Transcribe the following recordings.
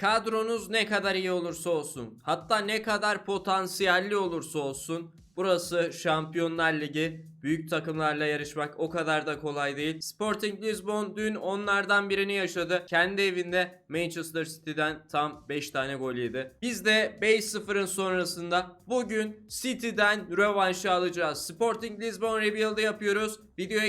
Kadronuz ne kadar iyi olursa olsun, hatta ne kadar potansiyelli olursa olsun, burası Şampiyonlar Ligi. Büyük takımlarla yarışmak o kadar da kolay değil. Sporting Lisbon dün onlardan birini yaşadı. Kendi evinde Manchester City'den tam 5 tane gol yedi. Biz de 5-0'ın sonrasında bugün City'den rövanşı alacağız. Sporting Lisbon Rebuild'ı yapıyoruz. Videoya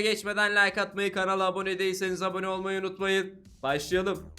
geçmeden like atmayı, kanala abone değilseniz abone olmayı unutmayın. Başlayalım.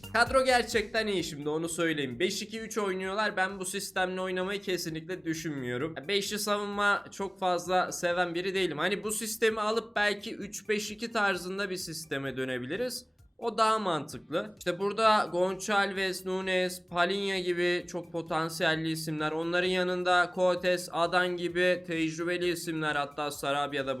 Kadro gerçekten iyi şimdi onu söyleyeyim. 5-2-3 oynuyorlar. Ben bu sistemle oynamayı kesinlikle düşünmüyorum. 5'li savunma çok fazla seven biri değilim. Hani bu sistemi alıp belki 3-5-2 tarzında bir sisteme dönebiliriz. O daha mantıklı. İşte burada Gonçalves, Nunes, Palinha gibi çok potansiyelli isimler. Onların yanında Coates, Adan gibi tecrübeli isimler. Hatta Sarabia da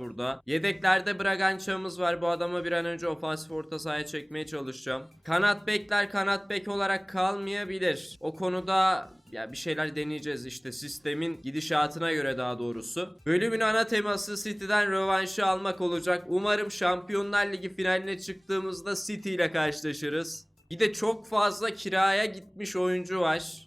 burada. Yedeklerde Braganca'mız var. Bu adamı bir an önce ofansif orta sahaya çekmeye çalışacağım. Kanat bekler kanat bek olarak kalmayabilir. O konuda ya bir şeyler deneyeceğiz işte sistemin gidişatına göre daha doğrusu. Bölümün ana teması City'den rövanşı almak olacak. Umarım Şampiyonlar Ligi finaline çıktığımızda City ile karşılaşırız. Bir de çok fazla kiraya gitmiş oyuncu var.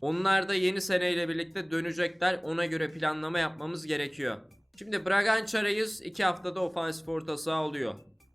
Onlar da yeni seneyle birlikte dönecekler. Ona göre planlama yapmamız gerekiyor. Şimdi Braganca'yız. 2 haftada ofansif orta saha oluyor.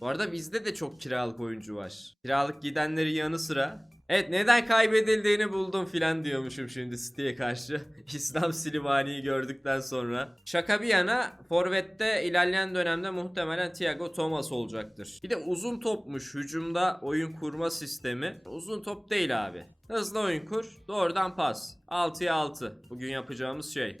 Bu arada bizde de çok kiralık oyuncu var. Kiralık gidenlerin yanı sıra Evet neden kaybedildiğini buldum filan diyormuşum şimdi City'ye karşı. İslam Silivani'yi gördükten sonra. Şaka bir yana Forvet'te ilerleyen dönemde muhtemelen Thiago Thomas olacaktır. Bir de uzun topmuş hücumda oyun kurma sistemi. Uzun top değil abi. Hızlı oyun kur, doğrudan pas. 6'ya 6. Bugün yapacağımız şey.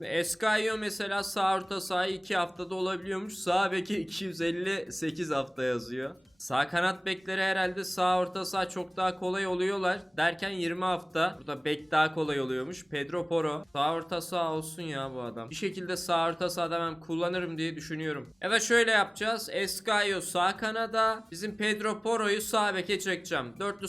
Ve Eskayo mesela sağ orta sahayı 2 haftada olabiliyormuş. Sağ beki 258 hafta yazıyor. Sağ kanat bekleri herhalde sağ orta saha çok daha kolay oluyorlar. Derken 20 hafta. Burada bek daha kolay oluyormuş. Pedro Poro. Sağ orta saha olsun ya bu adam. Bir şekilde sağ orta sahada ben kullanırım diye düşünüyorum. Evet şöyle yapacağız. Eskayo sağ kanada. Bizim Pedro Poro'yu sağ beke çekeceğim. Dörtlü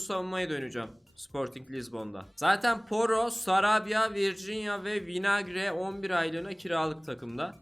savunmaya döneceğim. Sporting Lisbon'da. Zaten Poro, Sarabia, Virginia ve Vinagre 11 aylığına kiralık takımda.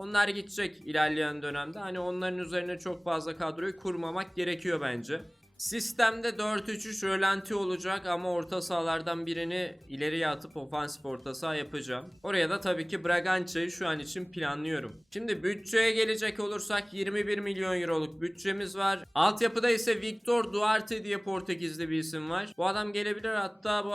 Onlar gidecek ilerleyen dönemde. Hani onların üzerine çok fazla kadroyu kurmamak gerekiyor bence. Sistemde 4-3-3 rölanti olacak ama orta sahalardan birini ileriye atıp ofansif orta saha yapacağım. Oraya da tabii ki Braganca'yı şu an için planlıyorum. Şimdi bütçeye gelecek olursak 21 milyon euroluk bütçemiz var. Altyapıda ise Victor Duarte diye Portekizli bir isim var. Bu adam gelebilir hatta bu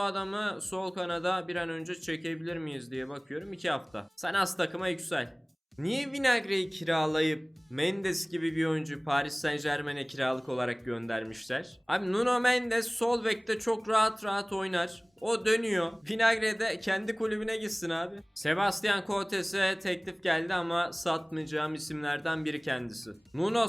adamı sol kanada bir an önce çekebilir miyiz diye bakıyorum. 2 hafta. Sen az takıma yüksel. Niye Vinagre'yi kiralayıp Mendes gibi bir oyuncu Paris Saint Germain'e kiralık olarak göndermişler? Abi Nuno Mendes sol bekte çok rahat rahat oynar. O dönüyor. Vinagre de kendi kulübüne gitsin abi. Sebastian Coates'e teklif geldi ama satmayacağım isimlerden biri kendisi. Nuno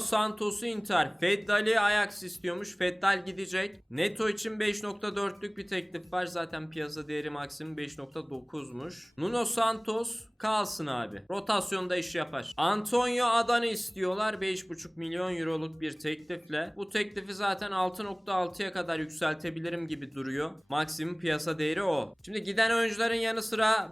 Santos'u Inter. Feddal'i Ajax istiyormuş. Feddal gidecek. Neto için 5.4'lük bir teklif var. Zaten piyasa değeri maksimum 5.9'muş. Nuno Santos kalsın abi. Rotasyonda iş yapar. Antonio Adan'ı istiyorlar 5.5 milyon euroluk bir teklifle. Bu teklifi zaten 6.6'ya kadar yükseltebilirim gibi duruyor. Maksimum piyasa değeri o. Şimdi giden oyuncuların yanı sıra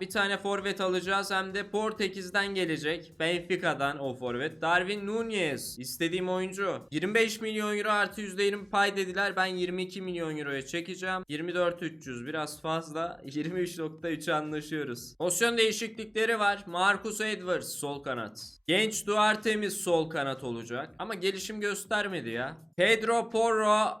bir tane forvet alacağız. Hem de Portekiz'den gelecek. Benfica'dan o forvet. Darwin Nunez. istediğim oyuncu. 25 milyon euro artı %20 pay dediler. Ben 22 milyon euroya çekeceğim. 24.300 biraz fazla. 23.3 anlaşıyoruz. Pozisyon değişiklikleri var. Marcus Edwards sol kanat. Genç Duarte'miz sol kanat olacak. Ama gelişim göstermedi ya. Pedro Porro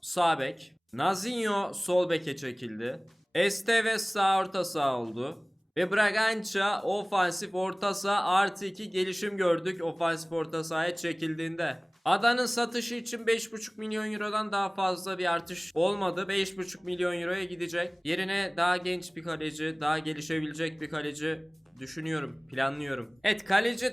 sağ bek. Nazinho sol beke çekildi. Esteves sağ orta saha oldu. Ve Bragança ofansif orta saha artı 2 gelişim gördük ofansif orta sahaya çekildiğinde. Adanın satışı için 5.5 milyon eurodan daha fazla bir artış olmadı. 5.5 milyon euroya gidecek. Yerine daha genç bir kaleci, daha gelişebilecek bir kaleci düşünüyorum, planlıyorum. Evet kaleci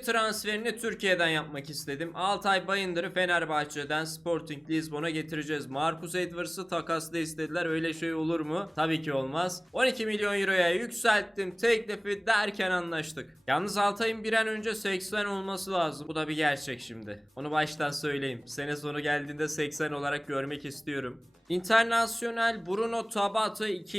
transferini Türkiye'den yapmak istedim. Altay Bayındır'ı Fenerbahçe'den Sporting Lisbon'a getireceğiz. Marcus Edwards'ı takasla istediler. Öyle şey olur mu? Tabii ki olmaz. 12 milyon euroya yükselttim teklifi derken anlaştık. Yalnız Altay'ın bir an önce 80 olması lazım. Bu da bir gerçek şimdi. Onu baştan söyleyeyim. Sene sonu geldiğinde 80 olarak görmek istiyorum. Internasyonel Bruno Tabat'ı 2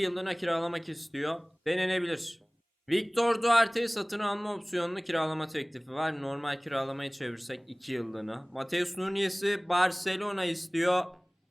yıllığına kiralamak istiyor. Denenebilir. Victor Duarte'yi satın alma opsiyonlu kiralama teklifi var. Normal kiralamayı çevirsek 2 yıllığına. Mateus Nunez'i Barcelona istiyor.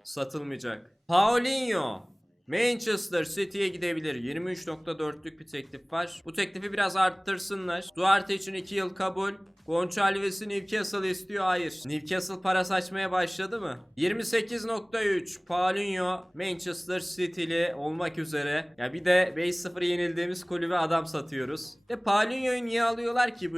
Satılmayacak. Paulinho. Manchester City'ye gidebilir. 23.4'lük bir teklif var. Bu teklifi biraz arttırsınlar. Duarte için 2 yıl kabul. Gonçalves'i Newcastle istiyor. Hayır. Newcastle para saçmaya başladı mı? 28.3 Paulinho Manchester City'li olmak üzere. Ya bir de 5-0 yenildiğimiz kulübe adam satıyoruz. De Paulinho'yu niye alıyorlar ki bu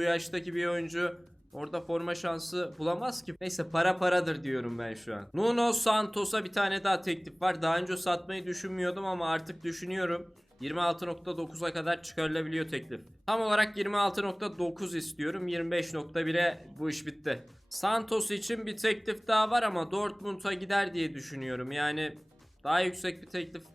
yaştaki bir oyuncu? Orada forma şansı bulamaz ki. Neyse para paradır diyorum ben şu an. Nuno Santos'a bir tane daha teklif var. Daha önce satmayı düşünmüyordum ama artık düşünüyorum. 26.9'a kadar çıkarılabiliyor teklif. Tam olarak 26.9 istiyorum. 25.1'e bu iş bitti. Santos için bir teklif daha var ama Dortmund'a gider diye düşünüyorum. Yani daha yüksek bir teklif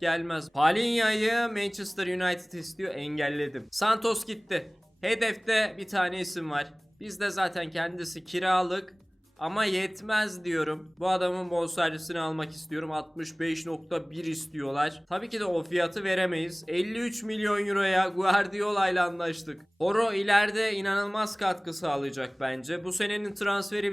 gelmez. Palinya'yı Manchester United istiyor. Engelledim. Santos gitti. Hedefte bir tane isim var. Bizde zaten kendisi kiralık ama yetmez diyorum. Bu adamın bonservisini almak istiyorum. 65.1 istiyorlar. Tabii ki de o fiyatı veremeyiz. 53 milyon euroya Guardiola ile anlaştık. Oro ileride inanılmaz katkı sağlayacak bence. Bu senenin transferi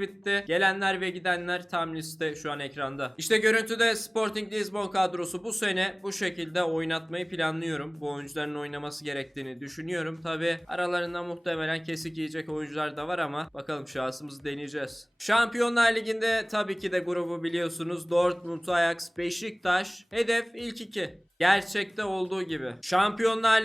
bitti. Gelenler ve gidenler tam liste şu an ekranda. İşte görüntüde Sporting Lisbon kadrosu bu sene bu şekilde oynatmayı planlıyorum. Bu oyuncuların oynaması gerektiğini düşünüyorum. Tabi aralarında muhtemelen kesik yiyecek oyuncular da var ama bakalım şansımızı deneyeceğiz. Şampiyonlar Ligi'nde tabii ki de grubu biliyorsunuz. Dortmund, Ajax, Beşiktaş. Hedef ilk iki. Gerçekte olduğu gibi. Şampiyonlar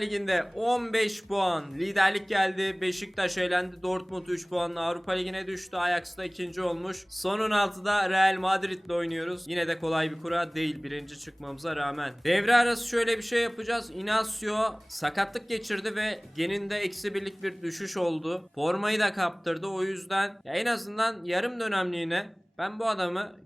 Ligi'nde 15 puan liderlik geldi. Beşiktaş elendi. Dortmund 3 puanla Avrupa Ligi'ne düştü. Ajax da ikinci olmuş. Son 16'da Real Madrid'le oynuyoruz. Yine de kolay bir kura değil birinci çıkmamıza rağmen. Devre arası şöyle bir şey yapacağız. Inacio sakatlık geçirdi ve geninde eksi birlik bir düşüş oldu. Formayı da kaptırdı. O yüzden en azından yarım dönemliğine ben bu adamı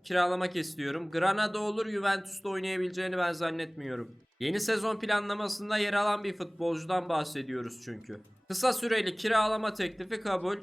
kiralamak istiyorum. Granada olur Juventus'ta oynayabileceğini ben zannetmiyorum. Yeni sezon planlamasında yer alan bir futbolcudan bahsediyoruz çünkü. Kısa süreli kiralama teklifi kabul.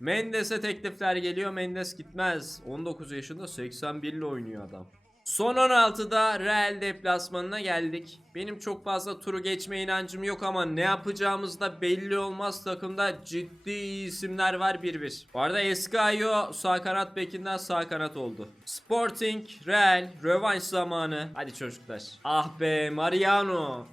Mendes'e teklifler geliyor. Mendes gitmez. 19 yaşında 81 ile oynuyor adam. Son 16'da Real deplasmanına geldik. Benim çok fazla turu geçme inancım yok ama ne yapacağımız da belli olmaz. Takımda ciddi isimler var 1-1. Bu arada Eskayo sağ kanat bekinden sağ kanat oldu. Sporting, Real, rövanş zamanı. Hadi çocuklar. Ah be Mariano.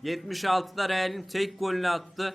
76'da Real'in tek golünü attı.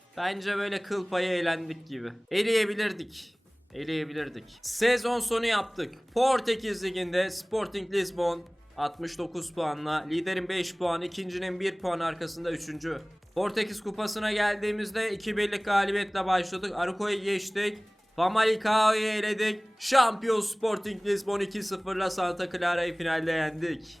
Bence böyle kıl payı eğlendik gibi. Eleyebilirdik. Eleyebilirdik. Sezon sonu yaptık. Portekiz Ligi'nde Sporting Lisbon 69 puanla. Liderin 5 puan, ikincinin 1 puan arkasında 3. Portekiz Kupası'na geldiğimizde 2-1'lik galibiyetle başladık. Aruko'yu geçtik. Famalica'yı eledik. Şampiyon Sporting Lisbon 2-0'la Santa Clara'yı finalde yendik.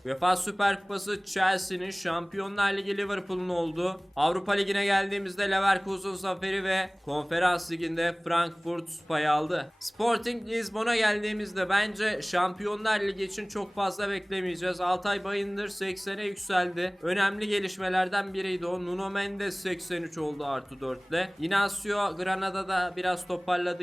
UEFA Süper Kupası Chelsea'nin Şampiyonlar Ligi Liverpool'un oldu. Avrupa Ligi'ne geldiğimizde Leverkusen zaferi ve Konferans Ligi'nde Frankfurt pay aldı. Sporting Lisbon'a geldiğimizde bence Şampiyonlar Ligi için çok fazla beklemeyeceğiz. Altay Bayındır 80'e yükseldi. Önemli gelişmelerden biriydi o. Nuno Mendes 83 oldu artı 4 ile. Inacio Granada'da biraz toparladı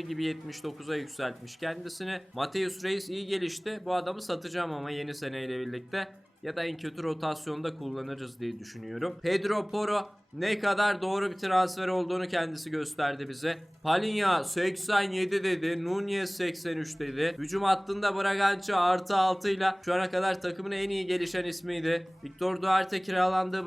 gibi 79'a yükseltmiş kendisini. Mateus Reis iyi gelişti. Bu adamı satacağım ama yeni seneyle birlikte ya da en kötü rotasyonda kullanırız diye düşünüyorum. Pedro Porro ne kadar doğru bir transfer olduğunu kendisi gösterdi bize. Palinha 87 dedi. Nunez 83 dedi. Hücum hattında Bragança artı 6 ile şu ana kadar takımın en iyi gelişen ismiydi. Victor Duarte kiralandığı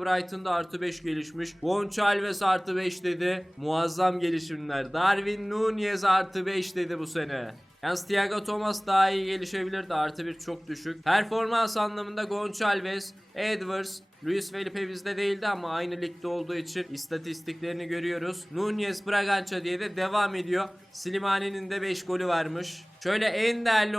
Brighton'da artı 5 gelişmiş. Gonçalves artı 5 dedi. Muazzam gelişimler. Darwin Nunez artı 5 dedi bu sene. Yalnız Thiago Thomas daha iyi gelişebilirdi. Artı bir çok düşük. Performans anlamında Gonçalves, Edwards, Luis Felipe bizde değildi ama aynı ligde olduğu için istatistiklerini görüyoruz. Nunez Bragança diye de devam ediyor. Slimani'nin de 5 golü varmış. Şöyle en değerli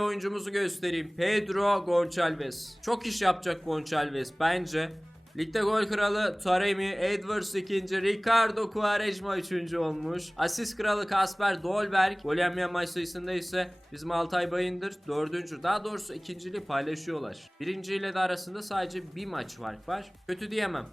oyuncumuzu göstereyim. Pedro Gonçalves. Çok iş yapacak Gonçalves bence. Ligde gol kralı Taremi, Edwards ikinci, Ricardo Quaresma üçüncü olmuş. Asist kralı Kasper Dolberg, gol yemeyen maç sayısında ise bizim Altay Bayındır dördüncü. Daha doğrusu ikinciliği paylaşıyorlar. Birinci ile de arasında sadece bir maç fark var. Kötü diyemem.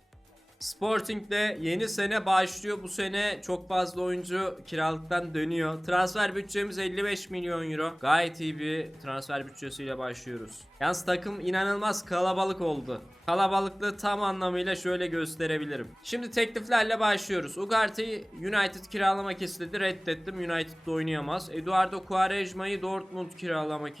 Sporting'de yeni sene başlıyor. Bu sene çok fazla oyuncu kiralıktan dönüyor. Transfer bütçemiz 55 milyon euro. Gayet iyi bir transfer bütçesiyle başlıyoruz. Yalnız takım inanılmaz kalabalık oldu. Kalabalıklığı tam anlamıyla şöyle gösterebilirim. Şimdi tekliflerle başlıyoruz. Ugarte'yi United kiralamak istedi. Reddettim. United'da oynayamaz. Eduardo Quaresma'yı Dortmund kiralamak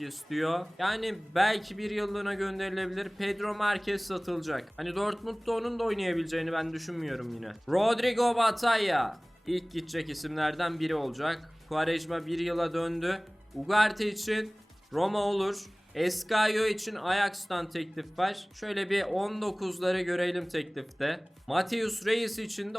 istiyor. Yani belki bir yıllığına gönderilebilir. Pedro Marquez satılacak. Hani Dortmund'da onun da oynayabileceğini ben düşünmüyorum yine. Rodrigo Batalla ilk gidecek isimlerden biri olacak. Quaresma bir yıla döndü. Ugarte için Roma olur. Eskayo için Ajax'tan teklif var. Şöyle bir 19'ları görelim teklifte. Mateus Reis için de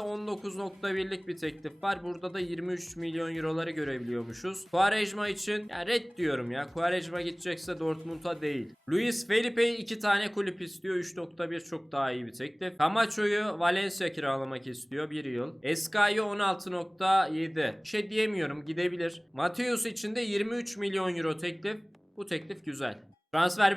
19.1'lik bir teklif var. Burada da 23 milyon euroları görebiliyormuşuz. Quaresma için ya red diyorum ya. Quaresma gidecekse Dortmund'a değil. Luis Felipe'yi iki tane kulüp istiyor. 3.1 çok daha iyi bir teklif. Camacho'yu Valencia kiralamak istiyor. Bir yıl. Eskayo 16.7. Bir şey diyemiyorum gidebilir. Mateus için de 23 milyon euro teklif. Bu teklif güzel. Transfer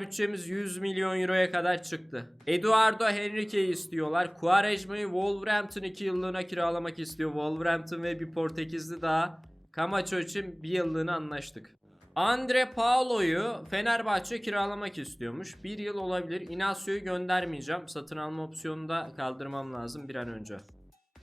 bütçemiz 100 milyon euroya kadar çıktı. Eduardo Henrique'yi istiyorlar. Quaresma'yı Wolverhampton 2 yıllığına kiralamak istiyor. Wolverhampton ve bir Portekizli daha. Camacho için bir yıllığına anlaştık. Andre Paulo'yu Fenerbahçe kiralamak istiyormuş. Bir yıl olabilir. Inacio'yu göndermeyeceğim. Satın alma opsiyonunu da kaldırmam lazım bir an önce.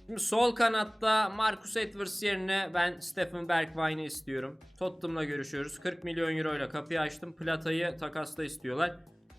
Şimdi sol kanatta Marcus Edwards yerine ben Stephen Bergwijn'i istiyorum. Tottenham'la görüşüyoruz. 40 milyon euro ile kapıyı açtım. Plata'yı takasta istiyorlar.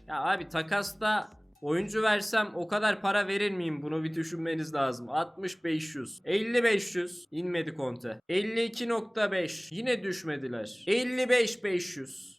Ya abi takasta oyuncu versem o kadar para verir miyim? Bunu bir düşünmeniz lazım. 60 500. 50 500. İnmedi Conte. 52.5. Yine düşmediler. 55 500.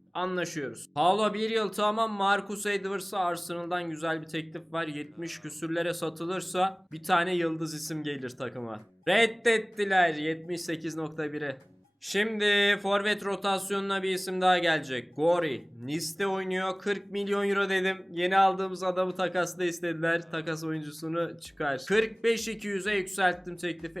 Anlaşıyoruz. Paulo bir yıl tamam Marcus Edwards'a Arsenal'dan güzel bir teklif var. 70 küsürlere satılırsa bir tane yıldız isim gelir takıma. Reddettiler 78.1'e. Şimdi forvet rotasyonuna bir isim daha gelecek. Gori. Nice'de oynuyor. 40 milyon euro dedim. Yeni aldığımız adamı takasla istediler. Takas oyuncusunu çıkar. 45-200'e yükselttim teklifi.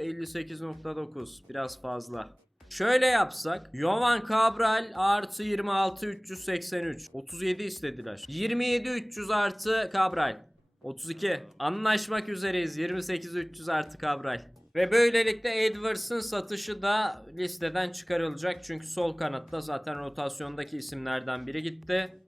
58.9. Biraz fazla. Şöyle yapsak. Jovan Cabral artı 26 383. 37 istediler. 27 300 artı Cabral. 32. Anlaşmak üzereyiz. 28 300 artı Cabral. Ve böylelikle Edwards'ın satışı da listeden çıkarılacak. Çünkü sol kanatta zaten rotasyondaki isimlerden biri gitti.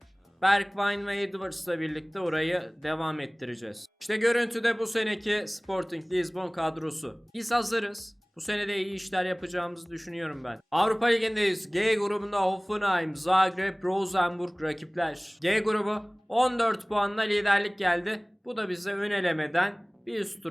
Bergwijn ve Edwards'la birlikte orayı devam ettireceğiz. İşte görüntüde bu seneki Sporting Lisbon kadrosu. Biz hazırız. Bu sene de iyi işler yapacağımızı düşünüyorum ben. Avrupa Ligi'ndeyiz. G grubunda Hoffenheim, Zagreb, Rosenborg rakipler. G grubu 14 puanla liderlik geldi. Bu da bize ön elemeden bir üst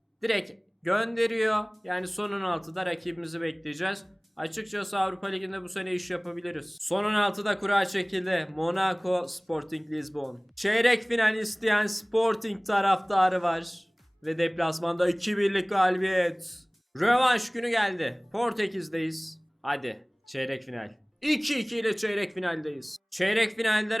direkt gönderiyor. Yani son 16'da rakibimizi bekleyeceğiz. Açıkçası Avrupa Ligi'nde bu sene iş yapabiliriz. Son 16'da kura çekildi. Monaco, Sporting Lisbon. Çeyrek final isteyen Sporting taraftarı var. Ve deplasmanda 2-1'lik galibiyet. Rövanş günü geldi. Portekiz'deyiz. Hadi çeyrek final. 2-2 ile çeyrek finaldeyiz. Çeyrek finalde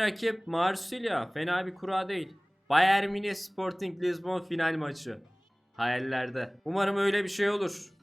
rakip Marsilya. Fena bir kura değil. Bayern Münih Sporting Lisbon final maçı. Hayallerde. Umarım öyle bir şey olur.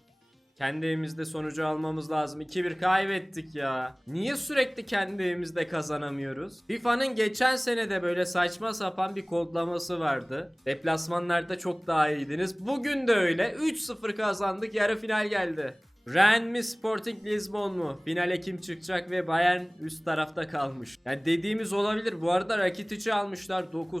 Kendi evimizde sonucu almamız lazım. 2-1 kaybettik ya. Niye sürekli kendi evimizde kazanamıyoruz? FIFA'nın geçen sene de böyle saçma sapan bir kodlaması vardı. Deplasmanlarda çok daha iyiydiniz. Bugün de öyle. 3-0 kazandık. Yarı final geldi. Ren mi Sporting Lisbon mu? Finale kim çıkacak ve Bayern üst tarafta kalmış. Yani dediğimiz olabilir. Bu arada Rakitic'i almışlar. Doku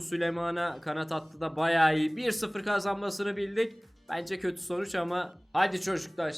Süleyman'a kanat attı da bayağı iyi. 1-0 kazanmasını bildik. Bence kötü sonuç ama hadi çocuklar.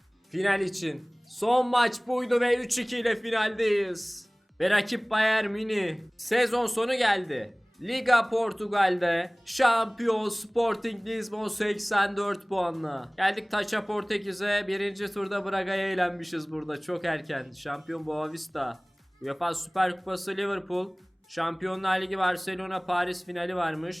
Final için. Son maç buydu ve 3-2 ile finaldeyiz. Ve rakip Bayern Münih. Sezon sonu geldi. Liga Portugal'de şampiyon Sporting Lisbon 84 puanla. Geldik Taça Portekiz'e. Birinci turda Braga'ya eğlenmişiz burada çok erken. Şampiyon Boavista. UEFA Süper Kupası Liverpool. Şampiyonlar Ligi Barcelona Paris finali varmış.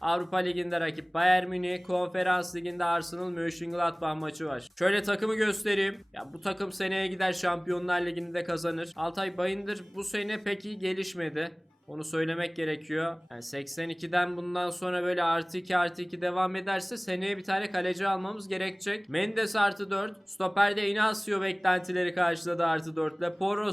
Avrupa Ligi'nde rakip Bayern Münih, Konferans Ligi'nde Arsenal Mönchengladbach maçı var. Şöyle takımı göstereyim. Ya bu takım seneye gider Şampiyonlar Ligi'ni de kazanır. Altay Bayındır bu sene pek iyi gelişmedi. Onu söylemek gerekiyor. Yani 82'den bundan sonra böyle artı 2 artı 2 devam ederse seneye bir tane kaleci almamız gerekecek. Mendes artı 4. Stoperde Inacio beklentileri karşıladı artı 4 ile. Porro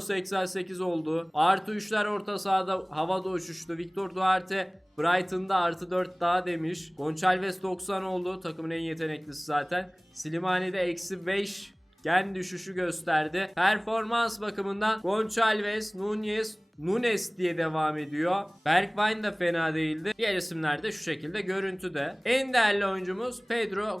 88 oldu. Artı 3'ler orta sahada havada uçuştu. Victor Duarte Brighton'da artı 4 daha demiş. Gonçalves 90 oldu. Takımın en yeteneklisi zaten. Slimani'de eksi 5 gen düşüşü gösterdi. Performans bakımından Gonçalves, Nunez, Nunes diye devam ediyor. Bergwijn de fena değildi. Diğer isimler de şu şekilde görüntüde. En değerli oyuncumuz Pedro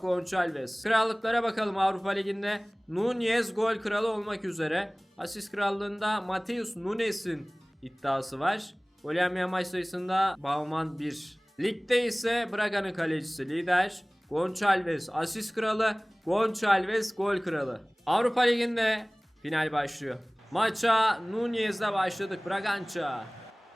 Gonçalves. Krallıklara bakalım Avrupa Ligi'nde. Nunez gol kralı olmak üzere. Asist krallığında Mateus Nunes'in iddiası var. Gol yemeyen maç sayısında Bauman 1. Ligde ise Braga'nın kalecisi lider. Gonçalves asist kralı. Gonçalves gol kralı. Avrupa Ligi'nde final başlıyor. Maça Nunez'le başladık. Bragança.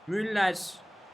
Müller.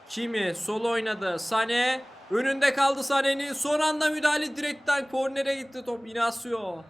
Kimi sol oynadı. Sane. Önünde kaldı Sane'nin. Son anda müdahale direkten kornere gitti top. Inacio.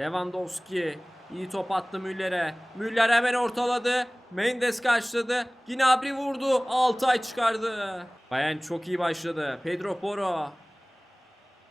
Lewandowski iyi top attı Müller'e. Müller hemen ortaladı. Mendes karşıladı. Gnabry vurdu. Altay çıkardı. Bayern çok iyi başladı. Pedro Porro.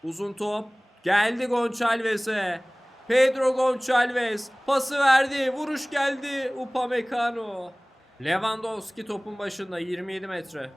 Uzun top. Geldi Gonçalves'e. Pedro Gonçalves pası verdi. Vuruş geldi. Upamecano. Lewandowski topun başında 27 metre.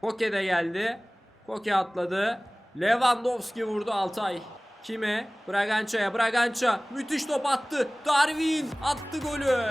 Koke de geldi. Koke atladı. Lewandowski vurdu Altay. Kime? Bragança'ya. Bragança müthiş top attı. Darwin attı golü.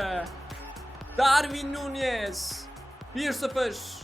Darwin Nunez. 1-0.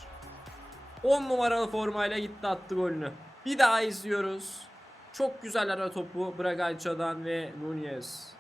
10 numaralı formayla gitti attı golünü. Bir daha izliyoruz. Çok güzel ara topu Bragança'dan ve Nunez.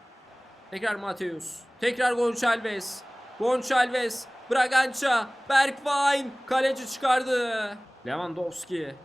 Tekrar Mateus. Tekrar Gonçalves. Gonçalves. Bragança. Bergwijn. Kaleci çıkardı. Lewandowski.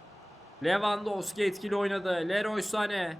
Lewandowski etkili oynadı. Leroy Sané.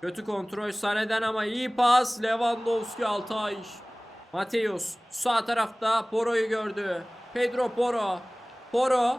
Kötü kontrol Sané'den ama iyi pas. Lewandowski Altay. Mateus sağ tarafta Poro'yu gördü. Pedro Poro. Poro.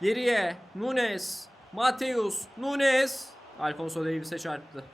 Geriye Nunes. Mateus. Nunes. Alfonso Davies'e çarptı.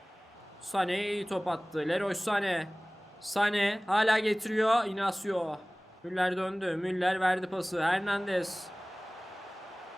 Sané iyi top attı. Leroy Sané. Sané hala getiriyor. Inacio. Müller döndü. Müller verdi pası. Hernandez.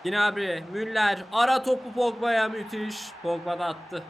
Gnabry. Müller. Ara topu Pogba'ya müthiş. Pogba da attı.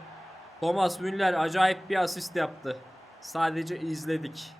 Thomas Müller acayip bir asist yaptı. Sadece izledik.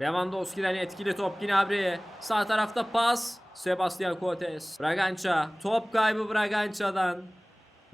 Lewandowski'den etkili top Gnabry. Sağ tarafta pas. Sebastian Coates. Bragança. Top kaybı Bragança'dan.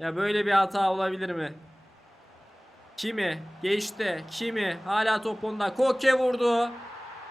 Ya böyle bir hata olabilir mi? Kimi? Geçti. Kimi? Hala top onda. Koke vurdu.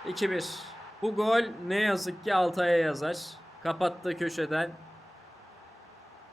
2-1. Bu gol ne yazık ki Altay'a yazar. Kapattı köşeden.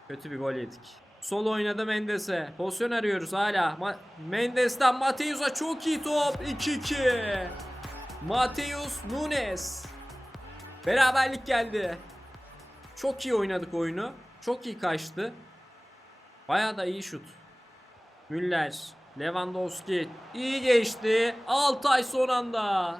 Kötü bir gol yedik. Sol oynadı Mendes'e. Pozisyon arıyoruz hala. Ma Mendes'ten Mateus'a çok iyi top. 2-2. Mateus Nunes. Beraberlik geldi. Çok iyi oynadık oyunu. Çok iyi kaçtı. Bayağı da iyi şut. Müller. Lewandowski. iyi geçti. Altay son anda.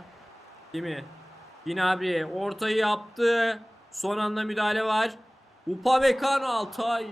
Kimi? Gnabry ortayı yaptı. Son anda müdahale var. Upamecano Altay.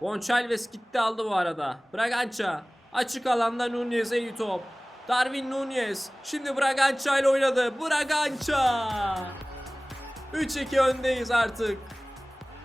Gonçalves gitti aldı bu arada. Bragança. Açık alanda Nunez'e iyi top. Darwin Nunez. Şimdi Bragança ile oynadı. Bragança. 3-2 öndeyiz artık.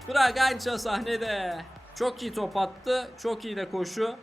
Bragança sahnede. Çok iyi top attı. Çok iyi de koşu.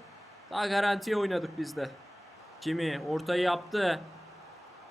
Daha garantiye oynadık biz de. Kimi? Ortayı yaptı.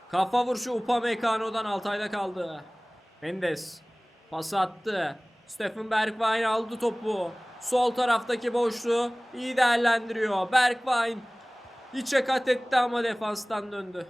Kafa vuruşu Upamecano'dan Altay'da kaldı. Mendes. Pas attı. Stephen Bergwijn aldı topu. Sol taraftaki boşluğu iyi değerlendiriyor. Bergwijn içe kat etti ama defanstan döndü.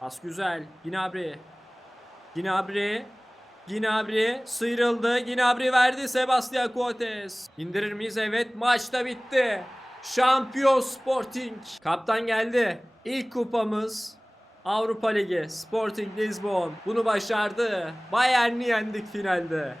Pas güzel. Gnabry. Gnabry. Gnabry sıyrıldı. Gnabry verdi Sebastian Coates. İndirir miyiz? Evet. Maç da bitti. Şampiyon Sporting. Kaptan geldi. İlk kupamız Avrupa Ligi Sporting Lisbon. Bunu başardı. Bayern'i yendik finalde.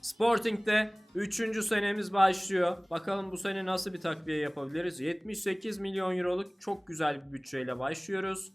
Sporting'de 3. senemiz başlıyor. Bakalım bu sene nasıl bir takviye yapabiliriz. 78 milyon euroluk çok güzel bir bütçeyle başlıyoruz.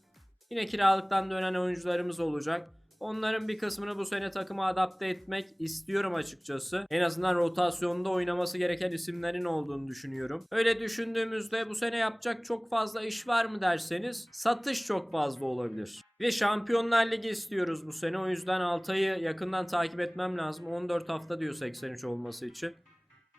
Yine kiralıktan dönen oyuncularımız olacak. Onların bir kısmını bu sene takıma adapte etmek istiyorum açıkçası. En azından rotasyonda oynaması gereken isimlerin olduğunu düşünüyorum. Öyle düşündüğümüzde bu sene yapacak çok fazla iş var mı derseniz satış çok fazla olabilir. Ve Şampiyonlar Ligi istiyoruz bu sene. O yüzden Altay'ı yakından takip etmem lazım. 14 hafta diyor 83 olması için.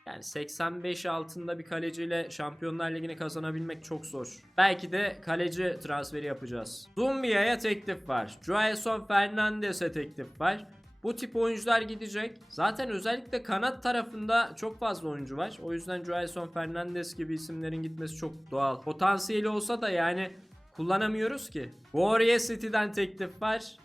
Yani 85 altında bir kaleciyle Şampiyonlar Ligi'ni kazanabilmek çok zor. Belki de kaleci transferi yapacağız. Dumbia'ya teklif var. Joelson Fernandez'e teklif var. Bu tip oyuncular gidecek. Zaten özellikle kanat tarafında çok fazla oyuncu var. O yüzden Joelson Fernandez gibi isimlerin gitmesi çok doğal. Potansiyeli olsa da yani kullanamıyoruz ki. Warrior City'den teklif var.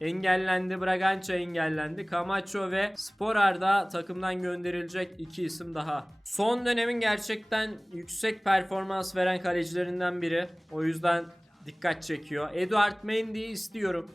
Engellendi. Bragança engellendi. Camacho ve Sporar da takımdan gönderilecek iki isim daha. Son dönemin gerçekten yüksek performans veren kalecilerinden biri. O yüzden dikkat çekiyor. Eduard Mendy'yi istiyorum.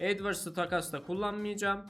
Edwards'ı takasta kullanmayacağım.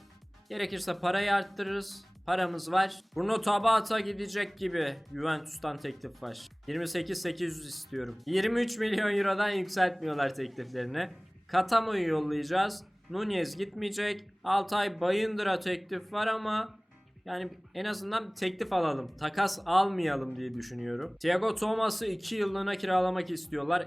Gerekirse parayı arttırırız. Paramız var. Bruno Tabata gidecek gibi Juventus'tan teklif var. 28-800 istiyorum. 23 milyon eurodan yükseltmiyorlar tekliflerini. Katamo'yu yollayacağız. Nunez gitmeyecek. Altay Bayındır'a teklif var ama yani en azından teklif alalım. Takas almayalım diye düşünüyorum. Thiago Thomas'ı 2 yıllığına kiralamak istiyorlar.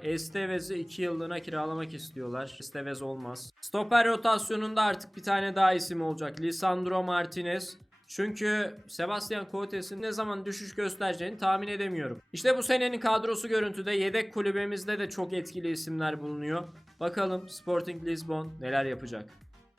Estevez'i 2 yıllığına kiralamak istiyorlar. Estevez olmaz. Stoper rotasyonunda artık bir tane daha isim olacak. Lisandro Martinez. Çünkü Sebastian Coates'in ne zaman düşüş göstereceğini tahmin edemiyorum. İşte bu senenin kadrosu görüntüde yedek kulübemizde de çok etkili isimler bulunuyor. Bakalım Sporting Lisbon neler yapacak.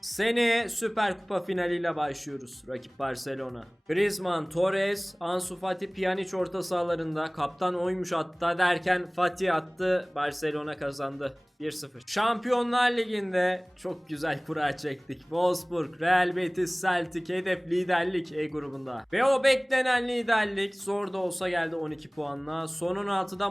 Seneye Süper Kupa finaliyle başlıyoruz. Rakip Barcelona. Griezmann, Torres, Ansu Fati, Pjanic orta sahalarında. Kaptan oymuş hatta derken Fatih attı. Barcelona kazandı. 1-0. Şampiyonlar Ligi'nde çok güzel kura çektik. Wolfsburg, Real Betis, Celtic hedef liderlik E grubunda. Ve o beklenen liderlik zor da olsa geldi 12 puanla. Son 16'da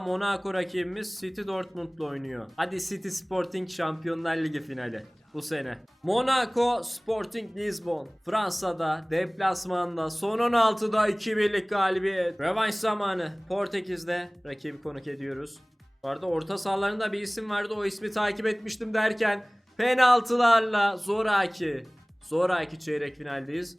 Monaco rakibimiz City Dortmund'la oynuyor. Hadi City Sporting Şampiyonlar Ligi finali bu sene. Monaco Sporting Lisbon. Fransa'da deplasmanda son 16'da 2-1'lik galibiyet. Revanş zamanı. Portekiz'de rakibi konuk ediyoruz. Bu arada orta sahalarında bir isim vardı o ismi takip etmiştim derken penaltılarla Zoraki. Zoraki çeyrek finaldeyiz.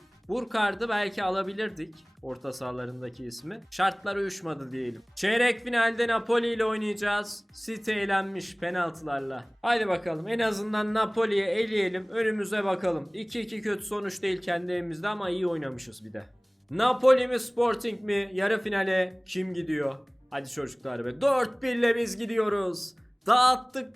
Burkard'ı belki alabilirdik orta sahalarındaki ismi. Şartlar uyuşmadı diyelim. Çeyrek finalde Napoli ile oynayacağız. City elenmiş penaltılarla. Haydi bakalım en azından Napoli'ye eleyelim. Önümüze bakalım. 2-2 kötü sonuç değil kendi evimizde ama iyi oynamışız bir de. Napoli mi Sporting mi? Yarı finale kim gidiyor? Hadi çocuklar be. 4-1 ile biz gidiyoruz. Dağıttık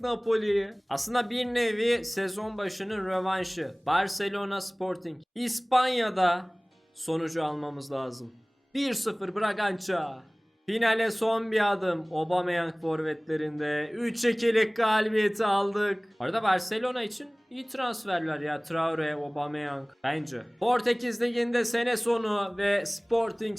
Napoli'yi. Aslında bir nevi sezon başının rövanşı. Barcelona Sporting. İspanya'da sonucu almamız lazım. 1-0 Bragança. Finale son bir adım. Aubameyang forvetlerinde 3-2'lik galibiyeti aldık. Arada Barcelona için iyi transferler ya. Traore, Aubameyang bence. Portekiz Ligi'nde sene sonu ve Sporting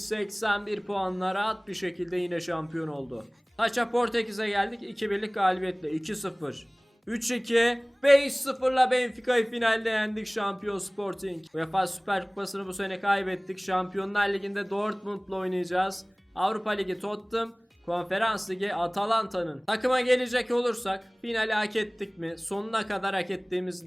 81 puanla rahat bir şekilde yine şampiyon oldu. Taça Portekiz'e geldik 2-1'lik galibiyetle 2-0. 3-2 5-0'la Benfica'yı finalde yendik şampiyon Sporting. UEFA Süper Kupası'nı bu sene kaybettik. Şampiyonlar Ligi'nde Dortmund'la oynayacağız. Avrupa Ligi Tottenham, Konferans Ligi Atalanta'nın. Takıma gelecek olursak finali hak ettik mi? Sonuna kadar hak ettiğimizi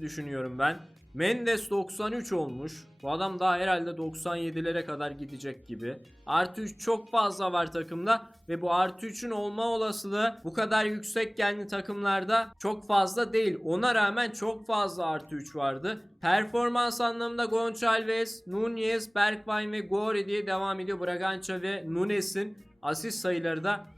düşünüyorum ben. Mendes 93 olmuş. Bu adam daha herhalde 97'lere kadar gidecek gibi. Artı 3 çok fazla var takımda ve bu artı 3'ün olma olasılığı bu kadar yüksek genli takımlarda çok fazla değil. Ona rağmen çok fazla artı 3 vardı. Performans anlamında Gonçalves, Nunez, Bergwijn ve Gori diye devam ediyor. Bragança ve Nunez'in Asist sayıları da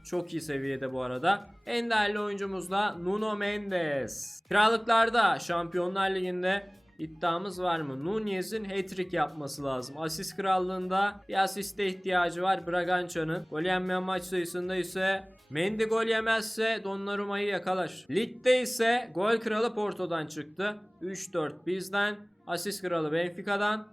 çok iyi seviyede bu arada. En değerli oyuncumuz da Nuno Mendes. Krallıklarda Şampiyonlar Ligi'nde iddiamız var mı? Nunez'in hat-trick yapması lazım. Asist krallığında bir asiste ihtiyacı var Bragança'nın. Gol yenmeyen maç sayısında ise Mendy gol yemezse Donnarumma'yı yakalar. Ligde ise gol kralı Porto'dan çıktı. 3-4 bizden. Asist kralı Benfica'dan.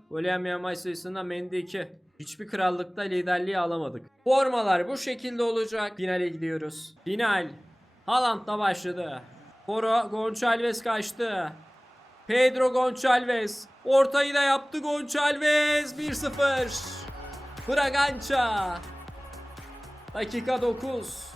Gol yenmeyen maç sayısında Mendy 2. Hiçbir krallıkta liderliği alamadık. Formalar bu şekilde olacak. Finale gidiyoruz. Final. Haaland'la başladı. Poro Gonçalves kaçtı. Pedro Gonçalves. Ortayı da yaptı Gonçalves. 1-0. Bragança. Dakika 9.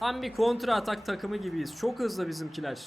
Tam bir kontra atak takımı gibiyiz. Çok hızlı bizimkiler.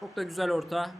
Çok da güzel orta.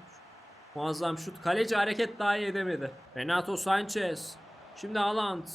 Muazzam şut. Kaleci hareket dahi edemedi. Renato Sanchez. Şimdi Haaland.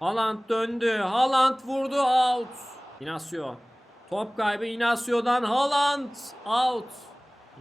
Haaland döndü. Haaland vurdu. Out. Inacio. Top kaybı Inacio'dan Haaland. Out.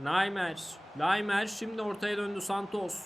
Neymar. Neymar şimdi ortaya döndü Santos.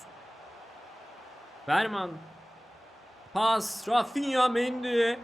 Berman. Pas. Rafinha Mendy.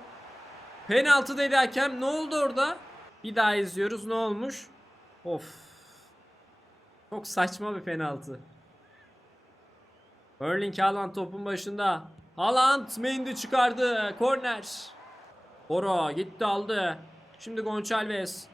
Penaltı dedi hakem. Ne oldu orada? Bir daha izliyoruz. Ne olmuş? Of. Çok saçma bir penaltı. Erling Haaland topun başında. Haaland Mendy çıkardı. Korner. Oro gitti aldı. Şimdi Gonçalves.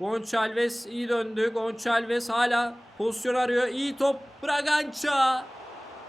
Gonçalves iyi döndü. Gonçalves hala pozisyon arıyor. İyi top. Bragança.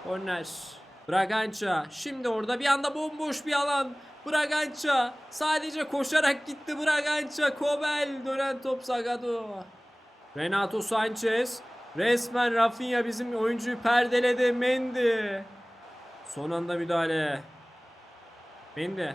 Korner. Bragança. Şimdi orada bir anda bomboş bir alan. Bragança. Sadece koşarak gitti Bragança. Kobel. Dönen top Zagadou. Renato Sanchez. Resmen Rafinha bizim oyuncuyu perdeledi. Mendy. Son anda müdahale. Mendy.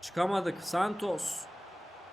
Çıkamadık. Santos.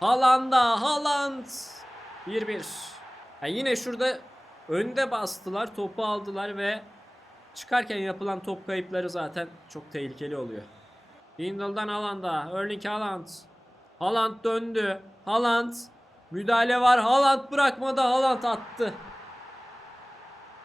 Haaland'a. Haaland. 1-1. Ya yine şurada önde bastılar. Topu aldılar ve çıkarken yapılan top kayıpları zaten çok tehlikeli oluyor. Lindel'dan Haaland'a. Erling Haaland. Haaland döndü. Haaland. Müdahale var. Haaland bırakmadı. Haaland attı.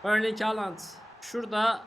Erling Haaland. Şurada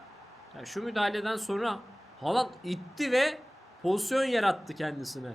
ya şu müdahaleden sonra Haaland itti ve pozisyon yarattı kendisine.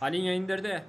Halinya indirdi.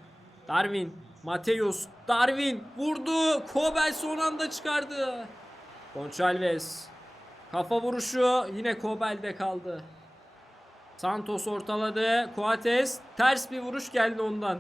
Darwin. Mateus. Darwin vurdu. Kobel son anda çıkardı. Gonçalves. Kafa vuruşu yine Kobel'de kaldı. Santos ortaladı. Coates ters bir vuruş geldi ondan.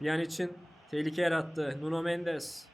Bir an için tehlike yarattı. Nuno Mendes.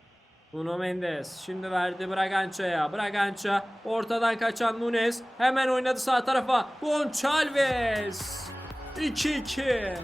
Nuno Mendes şimdi verdi Bragança'ya. Bragança ortadan kaçan Nunes hemen oynadı sağ tarafa. Gonçalves. 2-2.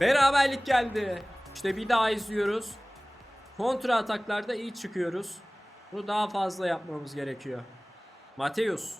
Beraberlik geldi. İşte bir daha izliyoruz. Kontra ataklarda iyi çıkıyoruz. Bunu daha fazla yapmamız gerekiyor. Mateus.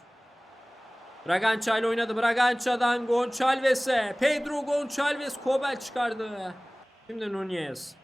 Bragança ile oynadı. Bragança'dan Gonçalves'e. Pedro Gonçalves Kobel çıkardı. Şimdi Nunez.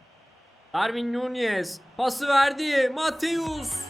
Darwin Nunez pası verdi. Mateus.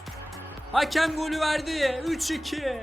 Hakem golü verdi. 3-2.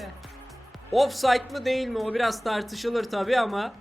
Offside mı değil mi? O biraz tartışılır tabi ama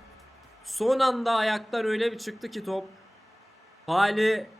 son anda ayaklar öyle bir çıktı ki top. Hali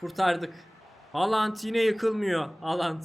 kurtardık. Haaland yine yıkılmıyor. Haaland.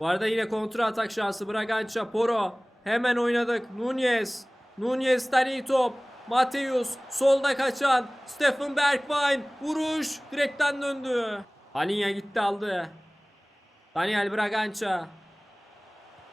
Bu arada yine kontra atak şansı. Bragança, Poro. Hemen oynadık. Nunez. Nunez'den iyi top. Mateus. Solda kaçan. Stephen Bergwijn. Vuruş. Direkten döndü. Halinya gitti aldı. Daniel Bragança.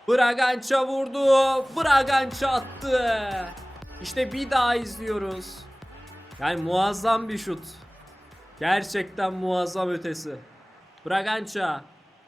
Bragança vurdu. Bragança attı. İşte bir daha izliyoruz. Yani muazzam bir şut. Gerçekten muazzam ötesi. Bragança.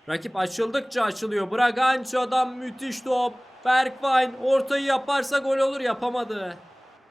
Rakip açıldıkça açılıyor. Bragança'dan müthiş top. Bergwijn ortayı yaparsa gol olur yapamadı.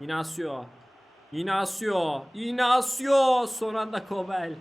Inacio. Inacio. Inacio. Son anda Kobel.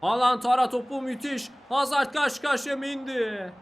Haaland ara topu müthiş. Hazard karşı karşıya indi.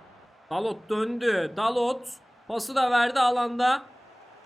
Dalot döndü. Dalot pası da verdi alanda.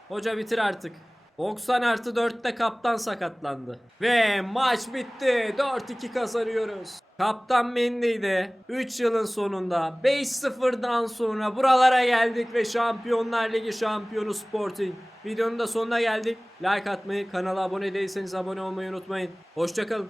Hoca bitir artık. 90 artı 4'te kaptan sakatlandı. Ve maç bitti. 4-2 kazanıyoruz. Kaptan Mendy'ydi. 3 yılın sonunda 5-0'dan sonra buralara geldik ve Şampiyonlar Ligi şampiyonu Sporting. Videonun da sonuna geldik. Like atmayı, kanala abone değilseniz abone olmayı unutmayın. Hoşçakalın.